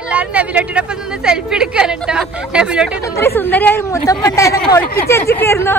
എല്ലാരും നെബിലോട്ടിനൊപ്പം നിന്ന് സെൽഫി എടുക്കാനുണ്ടോ നബിലോട്ടി ഇത്ര സുന്ദരിയായ ഒരു മുത്തമ്മ ഒളിപ്പിച്ചു ഒളിപ്പിച്ചിരിക്കുന്നു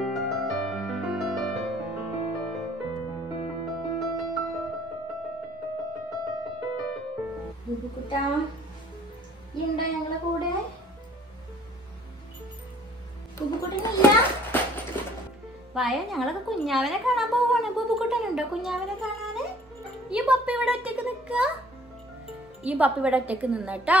ഈ പപ്പി ഇവിടെ ഒറ്റയ്ക്ക് നിന്നട്ടോ?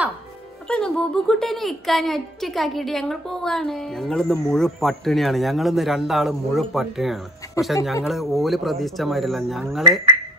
അപ്പൊ ഇന്ന് ബുബുക്കുട്ടനെ ഇക്കാൻ ഒറ്റക്കാക്കിയിട്ട് ഞങ്ങൾ പോവാണ്. ഞങ്ങളിന്ന് മുഴു പട്ടിണിയാണ്. ഞങ്ങളിന്ന് രണ്ടാളും മുഴു പട്ടിണിയാണ്. പക്ഷെ ഞങ്ങൾ ഓൽ പ്രതീക്ഷിച്ച മാതിരില്ല ഞങ്ങൾ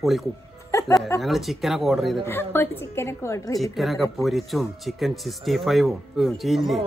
പൊളിക്കും. ഞങ്ങൾ ചിക്കനൊക്കെ ഓർഡർ ചെയ്തിട്ടുണ്ട്. ചിക്കനൊക്കെ പൊരിച്ചും ചിക്കൻ സിക്സ്റ്റി ഫൈവും chilli.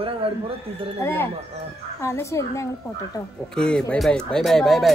Okay bye bye bye bye bye bye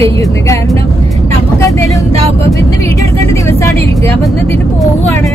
shoot ചെയ്യുന്നു. കാരണം നമുക്ക് എന്തെങ്കിലും ഇതാവുമ്പോ ഇന്ന് വീഡിയോ എടുക്കേണ്ട ദിവസമാണ് ഇരിക്കുക. അപ്പൊ ഇന്ന് ഇതിന് പോവുകയാണ്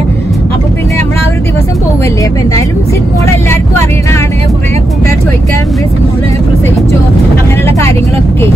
അപ്പൊ പിന്നെ നമ്മൾ ആ ഒരു ദിവസം പോവല്ലേ? അപ്പൊ എന്തായാലും സിനിമകൾ എല്ലാവർക്കും അറിയണതാണ്. കുറെ കൂട്ടുകാർ ചോദിക്കാറുണ്ട് സിനിമകൾ പ്രസവിച്ചോ? അങ്ങനെയുള്ള കാര്യങ്ങളൊക്കെ.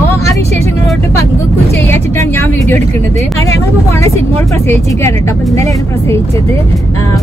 അപ്പോ ആ വിശേഷങ്ങളോട്ട് പങ്കുവെക്കും ചെയ്യാച്ചിട്ടാണ് ഞാൻ വീഡിയോ എടുക്കുന്നത്. ഞങ്ങളിപ്പോ പോണ സിനിമകൾ പ്രസവിച്ചിരിക്കുകയാണ് കേട്ടോ. അപ്പൊ ഇന്നലെയാണ് പ്രസവിച്ചത്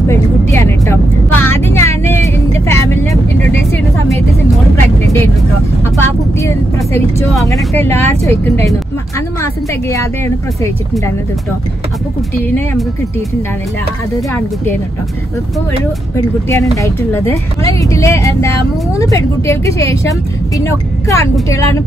പെൺകുട്ടിയാണ് കേട്ടോ. അപ്പൊ ആദ്യം ഞാൻ എന്റെ ഫാമിലിനെ ഇൻട്രൊഡ്യൂസ് ചെയ്യുന്ന സമയത്ത് സിനിമകൾ പ്രഗ്നന്റ് ആയിരുന്നു കേട്ടോ. അപ്പൊ ആ കുട്ടി പ്രസവിച്ചോ അങ്ങനെയൊക്കെ എല്ലാവരും ചോദിക്കുന്നുണ്ടായിരുന്നു. അന്ന് മാസം തികയാതെയാണ് പ്രസവിച്ചിട്ടുണ്ടായിരുന്നത് കേട്ടോ. അപ്പൊ കുട്ടീനെ നമുക്ക് കിട്ടിയിട്ടുണ്ടായിരുന്നില്ല അതൊരു ആൺകുട്ടിയായിരുന്നു കേട്ടോ. ഇപ്പൊ ഒരു പെൺകുട്ടിയാണ് ഉണ്ടായിട്ടുള്ളത്. നമ്മളെ വീട്ടിൽ എന്താ മൂന്ന് പെൺകുട്ടികൾക്ക് ശേഷം പിന്നെ ഒക്കെ ആൺകുട്ടികളാണ്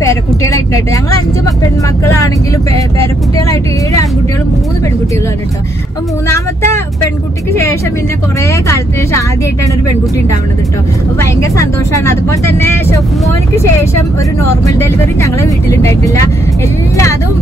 പേരക്കുട്ടികളായിട്ടുണ്ടായിട്ട് ഞങ്ങൾ അഞ്ച് പെൺമക്കളാണെങ്കിലും പേരക്കുട്ടികളായിട്ട് ഏഴ് ആൺകുട്ടികളും മൂന്ന് പെൺകുട്ടികളാണ് കേട്ടോ. അപ്പൊ മൂന്നാമത്തെ പെൺകുട്ടിക്ക് ശേഷം പിന്നെ കുറെ കാലത്തിന് ശേഷം ആദ്യമായിട്ടാണ് ഒരു പെൺകുട്ടി ഉണ്ടാവുന്നത് കേട്ടോ. അപ്പൊ ഭയങ്കര സന്തോഷമാണ്. അതുപോലെ തന്നെ ഷെഫ്മോനിക്ക് ശേഷം ഒരു നോർമൽ ഡെലിവറി ഞങ്ങളെ വീട്ടിലുണ്ടായിട്ടില്ല. എല്ലാതും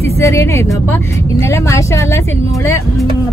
സിസേറിയൻ ആയിരുന്നു. അപ്പൊ ഇന്നലെ മാഷാല്ല സിനിമകൾ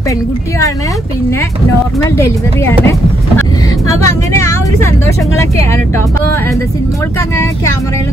പെൺകുട്ടിയാണ് പിന്നെ നോർമൽ ഡെലിവറിയാണ് അപ്പൊ അങ്ങനെ ആ ഒരു സന്തോഷങ്ങളൊക്കെയാണ് കേട്ടോ. അപ്പൊ എന്താ സിനിമകൾക്ക് അങ്ങനെ ഇഷ്ടമല്ല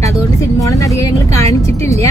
കേട്ടോ അതുകൊണ്ട് സിനിമകളൊന്നും അധികം ഞങ്ങൾ കാണിച്ചിട്ടില്ല.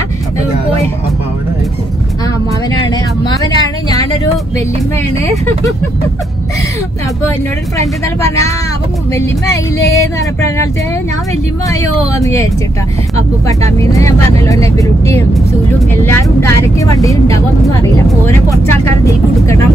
ആ അമ്മാവനാണ്. അമ്മാവനാണ്. ഞാനൊരു വെല്ലിമ്മയാണ്. അപ്പൊ എന്നോട് ഒരു ഫ്രണ്ട് എന്നാലും പറഞ്ഞ അപ്പൊ വെല്ലിമ്മ ആയില്ലേ? എന്ന് പറഞ്ഞപ്പോഴാണ് ഞാൻ വെല്ലിമ്മ ആയോ? എന്ന് വിചാരിച്ചിട്ടാ. അപ്പൊ പട്ടാമീന്ന് ഞാൻ പറഞ്ഞല്ലോ നെബിലുട്ടിയും സൂലും എല്ലാരും ഉണ്ട്. ആരൊക്കെ വണ്ടിയിൽ ഉണ്ടാവും ഒന്നും അറിയില്ല. ഓരോ കുറച്ച് ആൾക്കാർ ദേ കൊടുക്കണം.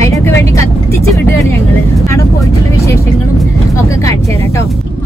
അതിനൊക്കെ വേണ്ടി കത്തിച്ച് വിടുകയാണ് ഞങ്ങൾ. അവിടെ പോയിട്ടുള്ള വിശേഷങ്ങളും ഒക്കെ കാണിച്ചു തരാം കേട്ടോ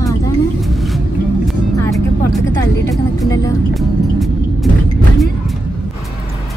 അതാണ് പുറത്തൊക്കെ തള്ളിയിട്ടൊക്കെ നിൽക്കണ്ടല്ലോ.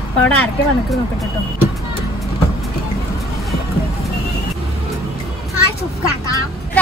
അപ്പൊ അവിടെ ആരൊക്കെ വന്നിട്ട് നോക്കട്ടെ കേട്ടോ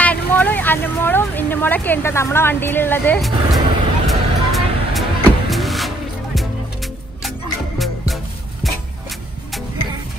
അനുമോളും അനുമോളും ഇന്നമോളൊക്കെ ഉണ്ട്. നമ്മളെ വണ്ടിയിലുള്ളത്.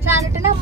ഷാനുട്ടിന്റെ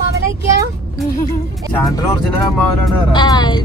ചാണ്ടൻ ഒറിജിനൽ അമ്മാവനാണ്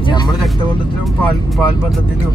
നമ്മൾ രക്തബന്ധത്തിലും പാൽ പാൽബന്ധത്തിലും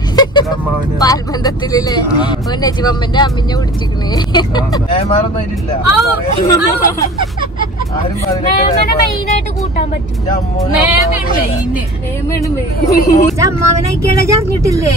പാൽബന്ധത്തിലല്ലേ? നജിമമ്മന്റെ അമ്മിഞ്ഞ കുടിച്ചിക്കണേ ഏമാരൊന്നും അതിലില്ല മെയിനായിട്ട് കൂട്ടാൻ പറ്റും. ഞാൻ അമ്മോനെ അമ്മാവനൊക്കെയാണ് അറിഞ്ഞിട്ടില്ലേ?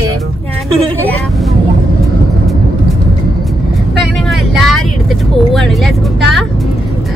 ഇപ്പൊ ഞങ്ങൾ എല്ലാരും എടുത്തിട്ട് പോവാണ്. ഇല്ലേ കുട്ടാ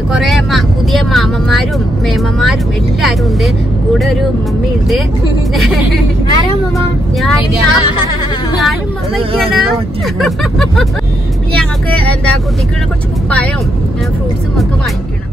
കൊറേ മ- പുതിയ മാമന്മാരും മേമന്മാരും എല്ലാരും ഉണ്ട്. കൂടെ ഒരു മമ്മി ഉണ്ട്. ഞങ്ങക്ക് ഞങ്ങൾക്ക് എന്താ കുട്ടിക്കുള്ള കുറച്ച് കുപ്പായവും ഫ്രൂട്ട്സും ഒക്കെ വാങ്ങിക്കണം.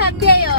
ഹാപ്പി ആയോ?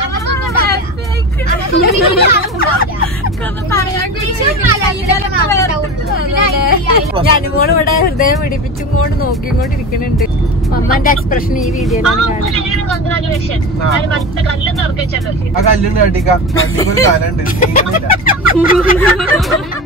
ഞാനുമോൾ ഇവിടെ ഹൃദയം പിടിപ്പിച്ചും കൊണ്ട് നോക്കിക്കൊണ്ടിരിക്കുന്നുണ്ട്. അമ്മന്റെ എക്സ്പ്രഷൻ ഈ വീഡിയോയിലാണ് കാണുന്നത്. ആ. കല്ലുണ്ട് അടിക്ക് ഒരു കാലുണ്ട് നീങ്ങണില്ല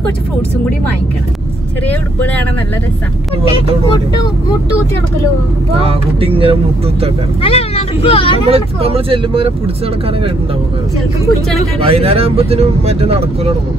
ഇനി കുറച്ച് ഫ്രൂട്ട്സും കൂടി വാങ്ങിക്കണം. ചെറിയ ഉടുപ്പുകൾ കാണാൻ നല്ല രസം. കുട്ടി ഇങ്ങനെ ചെല്ലുമ്പോ ഇങ്ങനെ പിടിച്ചു നടക്കാനൊക്കെ ഉണ്ടാവും വൈകുന്നേരം ആകുമ്പോഴത്തേനും മറ്റേ നടക്കൂല തുടങ്ങും.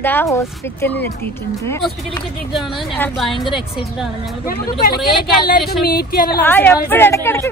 ഞങ്ങളിതാ ഹോസ്പിറ്റലിൽ എത്തിയിട്ടുണ്ട്. ഹോസ്പിറ്റലിലേക്ക് എത്തിയിട്ടാണ് ഞങ്ങൾ ഭയങ്കര എക്സൈറ്റഡ് ആണ്. എപ്പോഴും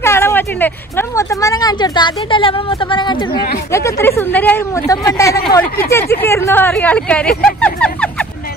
കാണാൻ പറ്റുന്നുണ്ട്. നിങ്ങൾ മുത്തമ്മനെ കാണിച്ചു കൊടുത്തു? ആദ്യമായിട്ടല്ലേ നമ്മൾ മുത്തമ്മനെ കാണിച്ചു കൊടുത്തത് നിങ്ങൾക്ക് ഇത്രയും സുന്ദരിയായ മുത്തമ്മ ഉണ്ടായിരുന്നു ഒളിപ്പിച്ച് വെച്ചിരിക്കുന്നു അറിയാം ആൾക്കാര്?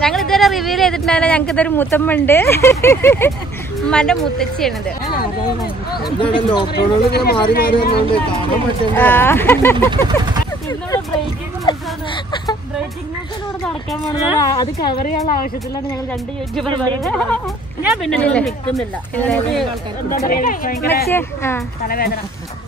ഞങ്ങൾ ഇതുവരെ റിവീൽ ചെയ്തിട്ടുണ്ടായില്ല ഞങ്ങൾക്ക് ഇതൊരു മുത്തമ്മ ഉണ്ട്. ഉമ്മാന്റെ മുത്തച്ഛയാണിത് എന്താണ് ലോക്ക്ഡൌണുകൾ മാറി മാറി കാണാൻ നടക്കാൻ പോകുന്നത് അത് കവർ ചെയ്യാനുള്ള ആവശ്യത്തിലാണ് ഞങ്ങൾ രണ്ട് യൂട്യൂബർ ഞാൻ പിന്നെ നിൽക്കുന്നില്ല.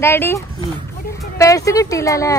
ഡാഡി പേഴ്സ് കിട്ടിയില്ല അല്ലേ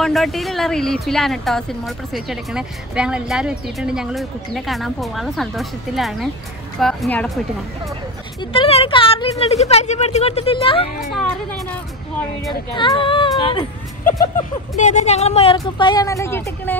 കൊണ്ടോട്ടിയിലുള്ള റിലീഫിലാണ് കേട്ടോ സിനിമകൾ പ്രസവിച്ചെടുക്കണേ അപ്പൊ ഞങ്ങൾ എല്ലാവരും എത്തിയിട്ടുണ്ട്. ഞങ്ങൾ കുട്ടീനെ കാണാൻ പോകാനുള്ള സന്തോഷത്തിലാണ്. അപ്പൊ ഇനി അവിടെ പോയിട്ട് കാണാം. ഇത്ര നേരം കാറിൽ ഇരുന്നിട്ട് പരിചയപ്പെടുത്തി കൊടുത്തിട്ടില്ല. ഇതേതാ ഞങ്ങളെ മൊയർക്കുപ്പായാണല്ലോ ചിട്ടിക്കണേ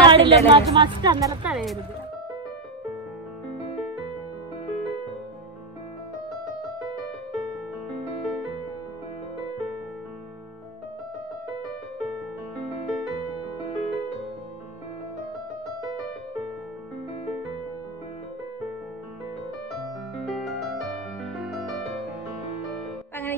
പാടില്ല. മസ്റ്റ്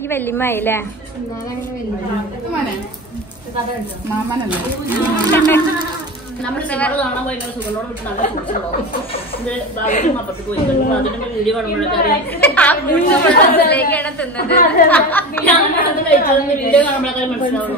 അങ്ങനെ ആയില്ലേ വല്യമ്മായില്ലേ നമ്മൾ സിനിമ കാണാൻ പോയി സുഖനോട് വിട്ട് നല്ല കുറിച്ചുണ്ടാവും ഇത് ബാബുക്കും അപ്പുറത്തേക്ക് പോയി. കഴിഞ്ഞു അതിന്റെ വീഡിയോ കാണുമ്പോഴേക്കാരും മനസ്സിലാവുള്ളൂ.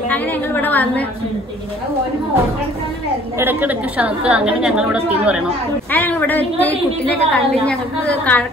ഇടയ്ക്കിടയ്ക്ക് ഷാക്ക് അങ്ങനെ ഞങ്ങൾ ഇവിടെ എത്തി എന്ന് പറയണം. ഞാൻ ഞങ്ങൾ ഇവിടെ എത്തി കുട്ടീനെയൊക്കെ കണ്ടു. ഞങ്ങൾക്ക്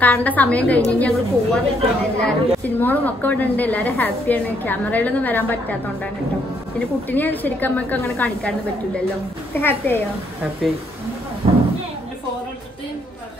കാണേണ്ട സമയം കഴിഞ്ഞ് ഞങ്ങൾ പോവാൻ എല്ലാരും എല്ലാവരും. സിനിമകളും ഒക്കെ ഇവിടെ ഉണ്ട്. എല്ലാവരും ഹാപ്പിയാണ് ക്യാമറയിലൊന്നും വരാൻ പറ്റാത്തോണ്ടാണ് കേട്ടോ. പിന്നെ കുട്ടിനെ ശരിക്കും അമ്മയ്ക്ക് അങ്ങനെ കാണിക്കാൻ പറ്റില്ലല്ലോ ഹാപ്പി ആയോ? ഹാപ്പി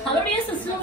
അവരുടെ സിസ്റ്റർ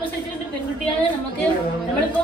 മെസ്സേജ് പെൺകുട്ടിയാണ് നമുക്ക് നമ്മളിപ്പോ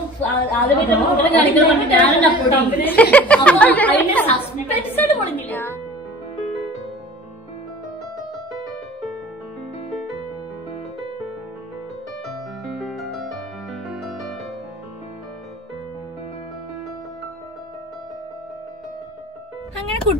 ആദ്യമായിട്ട് കുട്ടികളെ കാണിക്കാൻ വേണ്ടി ഞാനും അതിന്റെ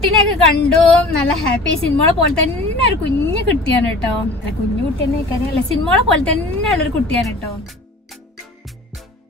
കുട്ടീനെയൊക്കെ കണ്ടു. നല്ല ഹാപ്പി സിനിമകളെ പോലെ തന്നെ ഒരു കുഞ്ഞു കുട്ടിയാണ് കേട്ടോ. കുഞ്ഞു കുട്ടി തന്നെ കാര്യമല്ല സിനിമകളെ പോലെ തന്നെ ഉള്ളൊരു കുട്ടിയാണ് കേട്ടോ.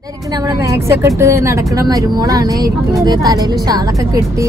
ഇരിക്കുന്ന നമ്മുടെ മാക്സ് ഒക്കെ ഇട്ട് നടക്കുന്ന മരുമോളാണ്. ഇരിക്കുന്നത്. തലയിൽ ഷാളൊക്കെ കെട്ടി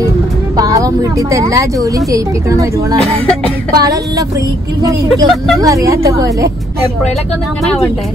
പാവം വീട്ടിലത്തെ എല്ലാ ജോലിയും ചെയ്യിപ്പിക്കണ മരുമോളാണ്. ഇപ്പൊ ആളെല്ലാം ഫ്രീക്കിൽ എനിക്ക് ഒന്നും അറിയാത്ത പോലെ. എപ്പോഴേലൊക്കെ ഇങ്ങനെ ആവണ്ടേ?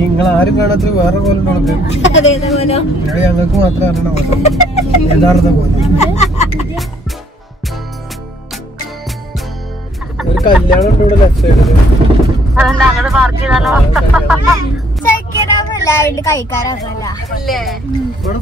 നിങ്ങൾ ആരും കാണാത്ത വേറെ പോലെ ഉള്ളത് അതേപോലെ ഇവിടെ ഞങ്ങൾക്ക് മാത്രം അറിയണ പോലെ. യഥാർത്ഥ പോലെ. ഒരു കല്യാണം ഉണ്ട് ഇവിടെ ലെഫ്റ്റ് സൈഡിൽ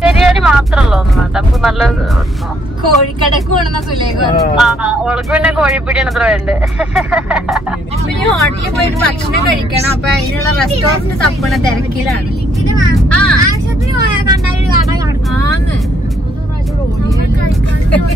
ബിരിയാണി മാത്രല്ലോ നമുക്ക് നല്ല കോഴിക്കടക്ക് പോണെന്ന സുലേഖ ഓൾക്ക് പിന്നെ കോഴിപ്പിടിയാണ് അത്ര വേണ്ട? പിന്നെ ഹോട്ടലിൽ പോയിട്ട് ഭക്ഷണം കഴിക്കണം. അപ്പൊ അതിനുള്ള റെസ്റ്റോറന്റ് തപ്പണ തിരക്കിലാണ്. ആശുപത്രി പോയാൽ കണ്ടാൽ ആന്ന്.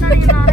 അങ്ങനെ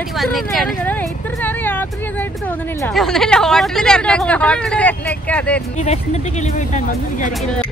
ഹോട്ടൽ വന്നേക്കാണ് ഇത്ര നേരം യാത്ര ചെയ്തതായിട്ട് തോന്നണില്ല. ഹോട്ടലിൽ തിരഞ്ഞെടുക്ക ഹോട്ടലിൽ തിരഞ്ഞെടുക്ക അതെ ഈ വിശന്നിട്ട് കിളി വീട്ടുണ്ടോ ഒന്നും വിചാരിക്കരുത്.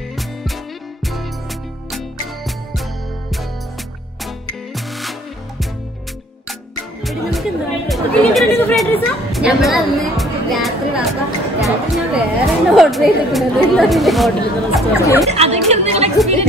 ഞമ്മളന്ന് രാത്രി വാപ്പ രാത്രി ഞാൻ വേറെ ഓർഡർ ചെയ്തിരിക്കുന്നത്.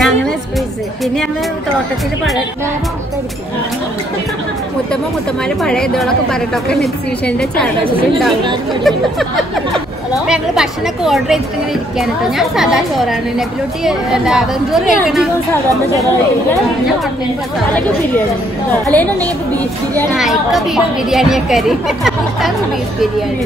ഞങ്ങൾ പിന്നെ ഞങ്ങൾ തോട്ടത്തിൽ പഴയ മുത്തമ്മ മുത്തമ്മാര് പഴയ ഇതോളൊക്കെ പറഞ്ഞിട്ടൊക്കെ എക്സിബിഷന്റെ ഉണ്ടാവും. ഞങ്ങൾ ഭക്ഷണമൊക്കെ ഓർഡർ ചെയ്തിട്ട് ഇങ്ങനെ ഇരിക്കാൻ ഞാൻ സാധാ ചോറാണ്. നെപ്പിലോട്ടി എന്താ ബീഫ് ബിരിയാണി ഒക്കെ ബീഫ് ബിരിയാണി.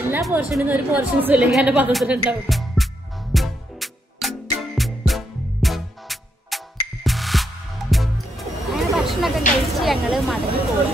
എല്ലാ പോർഷനും ഒരു ഒരു പോർഷൻ എന്റെ പദത്തിലുണ്ടാവും മടങ്ങി പോകും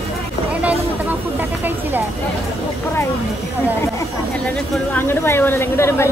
എന്തായാലും മുത്തമ്മ ഫുഡൊക്കെ കഴിച്ചില്ലേ? സൂപ്പറായിരുന്നു. അങ്ങോട്ട് പോയ പോലെ ഇങ്ങോട്ട് വരുമ്പോൾ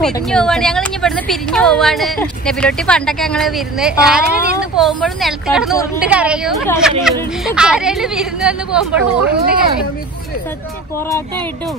പിരിഞ്ഞു പോവാണ്. ഞങ്ങൾ ഇനി ഇവിടുന്ന് പിരിഞ്ഞു പോവാണ്. നെബിലോട്ടി പണ്ടൊക്കെ ഞങ്ങൾ വിരുന്ന് ആരെങ്കിലും വിരുന്ന് പോകുമ്പോഴും നിലത്ത് കിടന്ന് ഉരുണ്ട് കരയും. ആരെങ്കിലും വിരുന്ന് വന്ന് പോകുമ്പോഴും ഉരുണ്ട് കരയും. പൊറോട്ട ആയിട്ടും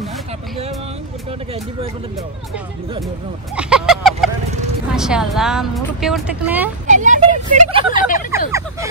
മാഷാല്ലാ നൂറ് റുപ്യ കൊടുത്തേക്കണേ.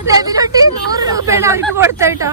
നബിലൊട്ടി നൂറ് രൂപയാണ് അവർക്ക് കൊടുത്തോ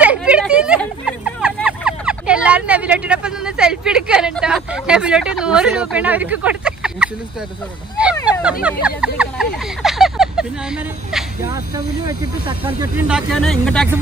സെൽഫി എല്ലാരും നെബിലോട്ടിനൊപ്പം ഒപ്പം നിന്ന് സെൽഫി എടുക്കാനുണ്ടോ നെബിലോട്ടി നൂറ് രൂപയാണ് അവർക്ക് കൊടുത്തത്. സ്റ്റാറ്റസ് പിന്നെ അതേമാതിരി ഗ്യാസ് സ്റ്റവിൽ വെച്ചിട്ട് തക്കാളി ചട്ടി ഉണ്ടാക്കിയാണ് ഇങ്ങ ടാക്സ്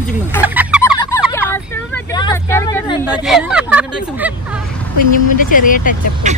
കുഞ്ഞുമ്മുന്റെ ചെറിയ ടച്ചപ്പ്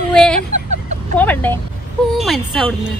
പോവേ? പോവണ്ടേ പൂ മനസ്സവിടുന്ന്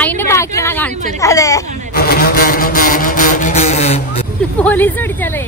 അതിന്റെ ബാക്കിയാണ് കാണിച്ചത്. അതെ. പോലീസ് പിടിച്ചാലേ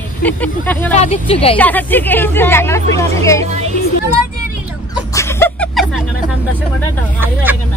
സന്തോഷം കൊണ്ട് കേട്ടോ ആരും കാര്യക്കണ്ട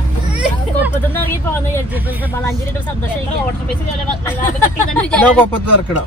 കൊപ്പത്തുനിന്ന് ഇറങ്ങി പോകുന്ന വിചാരിച്ചു. വളാഞ്ചേരിയുടെ സന്തോഷം കൊപ്പത്ത് ഇറക്കണം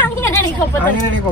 അങ്ങനെയാണ് ഈ കൊപ്പത്ത്. അങ്ങനെയാണ് ഈ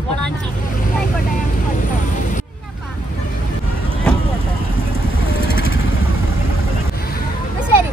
ശരി.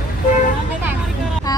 ആ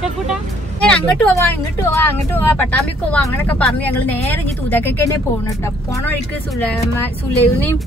ചെപ്പൂട്ടാ ഞാൻ അങ്ങോട്ട് പോവാ ഇങ്ങോട്ട് പോവാ അങ്ങോട്ട് പോവാ പട്ടാമ്പിക്ക് പോവാ അങ്ങനൊക്കെ പറഞ്ഞ് ഞങ്ങൾ നേരെ ഇനി തൂതക്കൊക്കെ തന്നെ പോകണം കേട്ടോ. പോണ വഴിക്ക് സുലൈമ സുലൈവിനെയും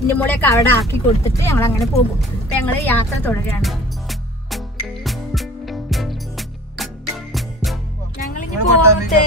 ഇന്റെ മോളെയൊക്കെ അവിടെ ആക്കി കൊടുത്തിട്ട് ഞങ്ങൾ അങ്ങനെ പോകും. അപ്പൊ ഞങ്ങൾ യാത്ര തുടരുകയാണ് ഞങ്ങളിനി പോവാമത്തെ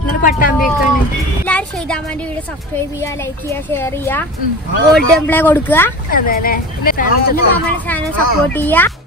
എല്ലാരും പട്ടാമ്പിക്കാണ് ഷെയ്താമാന്റെ വീഡിയോ സബ്സ്ക്രൈബ് ചെയ്യുക ലൈക്ക് ചെയ്യുക ഷെയർ ചെയ്യുക. ഗോൾഡ് ടെമ്പിളെ കൊടുക്കുക. അതെ അതെ. ചാനൽ സപ്പോർട്ട് ചെയ്യുക.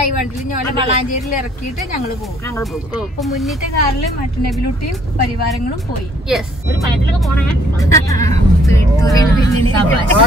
മാത്രമായി വണ്ടിയിൽ ഞങ്ങളെ വളാഞ്ചേരിയിൽ ഇറക്കിയിട്ട് ഞങ്ങൾ പോകും. ഞങ്ങൾ പോകും. അപ്പൊ മുന്നിത്തെ കാറിൽ മറ്റു നബിലുട്ടിയും പരിവാരങ്ങളും പോയി. യെസ് ഒരു പയറ്റിലൊക്കെ പോണേ.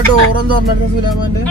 ഡോറെന്ന് പറഞ്ഞിട്ട് സുലാമാന്റെ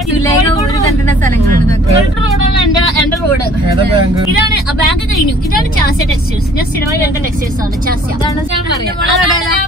എന്റെ റോഡ് ഏതാ ബാങ്ക് ഇതാണ് ആ ബാങ്ക് കഴിഞ്ഞു. ഇതാണ് ചാസ്യ ടെക്സ്റ്റൈൽസ് ഞാൻ സ്ഥിരമായി വരുന്ന ടെക്സ്റ്റൈൽസ് ആണ് ചാസ്യ.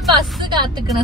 ബസ് കാത്തിക്കണ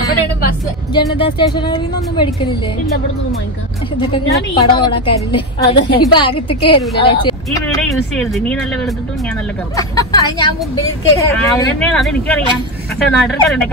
അവിടെയാണ് ബസ് ജനതാ സ്റ്റേഷനറിയിൽ നിന്നൊന്നും മേടിക്കലില്ലേ? ഇല്ല ഇവിടെ നിന്ന് വാങ്ങിക്കാം ഇതൊക്കെ പടം ഓടാക്കാരില്ലേ അതെ. ഈ ഭാഗത്ത് കയറൂലേ ഈ വീട് യൂസ് ചെയ്യരുത്. നീ നല്ല വെളുത്തിട്ടും ഞാൻ നല്ല കറുപ്പ്. ഞാൻ മുമ്പിലിരിക്കെ. അത് തന്നെയാണ്. അത് എനിക്കറിയാം. പക്ഷെ നാട്ടിൽക്കറിയണ്ടേ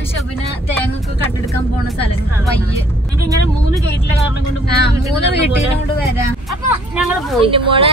കാരണം ഷബിന തേങ്ങ ഒക്കെ കട്ടെടുക്കാൻ പോണ സ്ഥലം വയ്യ. എനിക്ക് ഇങ്ങനെ മൂന്ന് ഗേറ്റിലെ കാരണം കൊണ്ട് മൂന്ന് വീട്ടിലും കൊണ്ട് വരാം. അപ്പൊ ഞങ്ങൾ പോയി. മോളെ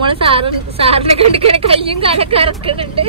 മോളെ സാറും സാറിനെ കണ്ടിക്കണ കയ്യും കാലൊക്കെ ഇറക്കുന്നുണ്ട്.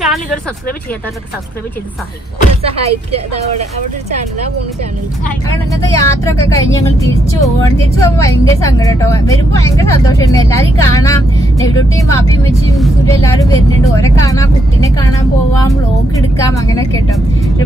ചാനൽ ഇതുവരെ സബ്സ്ക്രൈബ് ചെയ്യാത്തവരൊക്കെ സബ്സ്ക്രൈബ് ചെയ്ത് സഹായിക്കും സഹായിക്കുക. അവിടെ അവിടെ ഒരു ചാനലാ മൂന്ന് ചാനൽ അങ്ങനെ ഇന്നത്തെ യാത്ര ഒക്കെ കഴിഞ്ഞ് ഞങ്ങൾ തിരിച്ചു പോവാണ്. തിരിച്ചു പോകുമ്പോൾ ഭയങ്കര സങ്കടം കേട്ടോ. വരുമ്പോ ഭയങ്കര സന്തോഷമുണ്ട് എല്ലാരും കാണാം. നെവിടുട്ടിയും പാപ്പിയും വെച്ചും സൂര്യ എല്ലാരും വരുന്നുണ്ട്. ഓരെ കാണാം കുട്ടീനെ കാണാൻ പോവാം വ്ളോഗ് എടുക്കാം അങ്ങനെയൊക്കെ കേട്ടോ.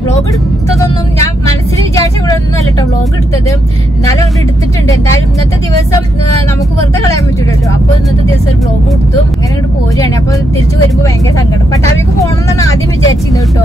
വ്ളോഗ് എടുത്തതൊന്നും ഞാൻ മനസ്സിൽ വിചാരിച്ച ഇവിടെ ഒന്നും അല്ല കേട്ടോ വ്ളോഗ് എടുത്തത്. എന്നാലും അവിടെ എടുത്തിട്ടുണ്ട്. എന്തായാലും ഇന്നത്തെ ദിവസം നമുക്ക് വെറുതെ കളയാൻ പറ്റില്ലല്ലോ അപ്പൊ ഇന്നത്തെ ദിവസം ഒരു വ്ളോഗ് എടുത്തു അങ്ങനെ അങ്ങോട്ട് പോരുകയാണ്. അപ്പൊ തിരിച്ചു വരുമ്പോ ഭയങ്കര സങ്കടം. പട്ടാമ്പിക്ക് പോകണം എന്നാണ് ആദ്യം വിചാരിച്ചിരുന്നു കേട്ടോ.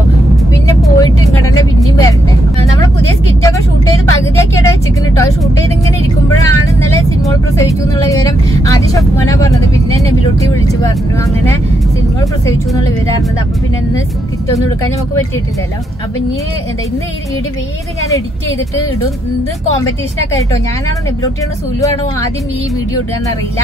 പിന്നെ പോയിട്ട് ഇങ്ങടന്നെ പിന്നെയും വരണ്ടേ. ആ, നമ്മൾ പുതിയ സ്കിറ്റ് ഒക്കെ ഷൂട്ട് ചെയ്ത് പകുതിയാക്കിയാണ് വെച്ചിരിക്കുന്നു കേട്ടോ. ഷൂട്ട് ചെയ്ത് ഇങ്ങനെ ഇരിക്കുമ്പോഴാണ് ഇന്നലെ സിനിമകൾ പ്രസവിച്ചു എന്നുള്ള വിവരം ആദ്യം ഷഫ്മോന പറഞ്ഞത്. പിന്നെ നെബിലോട്ടി വിളിച്ചു പറഞ്ഞു. അങ്ങനെ സിനിമകൾ പ്രസവിച്ചു എന്നുള്ള വിവരം അറിഞ്ഞത്. അപ്പൊ പിന്നെ ഇന്ന് സ്കിറ്റ് ഒന്നും എടുക്കാൻ നമുക്ക് പറ്റിയിട്ടില്ലല്ലോ. അപ്പൊ ഇനി എന്താ ഇന്ന് ഈ വീഡിയോ വേഗം ഞാൻ എഡിറ്റ് ചെയ്തിട്ട് ഇടും. ഇത് കോമ്പറ്റീഷൻ ഒക്കെ കേട്ടോ ഞാനാണോ നെബിലോട്ടിയാണോ സുലു ആണോ ആദ്യം ഈ വീഡിയോ ഇടുക എന്നറിയില്ല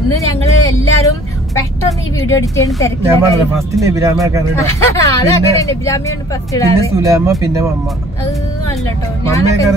ഇന്ന് ഞങ്ങൾ എല്ലാരും പെട്ടെന്ന് ഈ വീഡിയോ എഡിറ്റ് പറഞ്ഞത് ഫസ്റ്റ് നബിലാമിയാണ് ഫസ്റ്റ് ഇടാറ്. സുലാമ പിന്നെ മമ്മ. അത് അല്ല കേട്ടോ മമ്മയൊക്കെ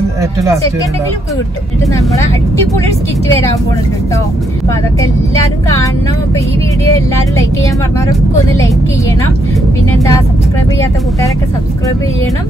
സെക്കൻഡെങ്കിലും കിട്ടും. എന്നിട്ട് നമ്മളെ അടിപൊളി സ്കിറ്റ് വരാൻ പോണുണ്ട് കേട്ടോ. അപ്പൊ അതൊക്കെ എല്ലാരും കാണണം. അപ്പൊ ഈ വീഡിയോ എല്ലാരും ലൈക്ക് ചെയ്യാൻ പറഞ്ഞവരൊക്കെ ഒന്ന് ലൈക്ക് ചെയ്യണം. പിന്നെന്താ സബ്സ്ക്രൈബ് ചെയ്യാത്ത കൂട്ടുകാരൊക്കെ സബ്സ്ക്രൈബ് ചെയ്യണം.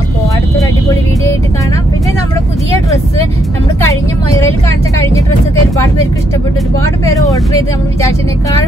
അപ്പോ അടുത്തൊരു അടിപൊളി വീഡിയോ ആയിട്ട് കാണാം. പിന്നെ നമ്മുടെ പുതിയ ഡ്രസ്സ് നമ്മൾ കഴിഞ്ഞ മൊയറയിൽ കാണിച്ച കഴിഞ്ഞ ഡ്രസ്സൊക്കെ ഒരുപാട് പേർക്ക് ഇഷ്ടപ്പെട്ടു. ഒരുപാട് പേര് ഓർഡർ ചെയ്ത് നമ്മൾ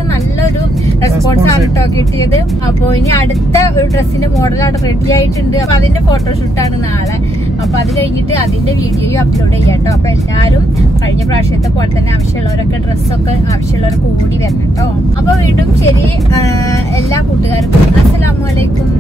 വിചാരിച്ചതിനേക്കാളും നല്ലൊരു റെസ്പോൺസ് ആണ് കേട്ടോ കിട്ടിയത്. അപ്പൊ ഇനി അടുത്ത ഒരു ഡ്രസ്സിന്റെ മോഡൽ അവിടെ റെഡി ആയിട്ടുണ്ട്. അപ്പൊ അതിന്റെ ഫോട്ടോഷൂട്ടാണ് നാളെ. അപ്പൊ അത് കഴിഞ്ഞിട്ട് അതിന്റെ വീഡിയോയും അപ്ലോഡ് ചെയ്യാം കേട്ടോ അപ്പൊ എല്ലാരും കഴിഞ്ഞ പ്രാവശ്യത്തെ പോലെ തന്നെ ആവശ്യമുള്ളവരൊക്കെ ഡ്രസ്സൊക്കെ ആവശ്യമുള്ളവർ കൂടി വരണം കേട്ടോ അപ്പൊ വീണ്ടും ശരി എല്ലാ കൂട്ടുകാർക്കും അസ്സലാമു അലൈക്കും.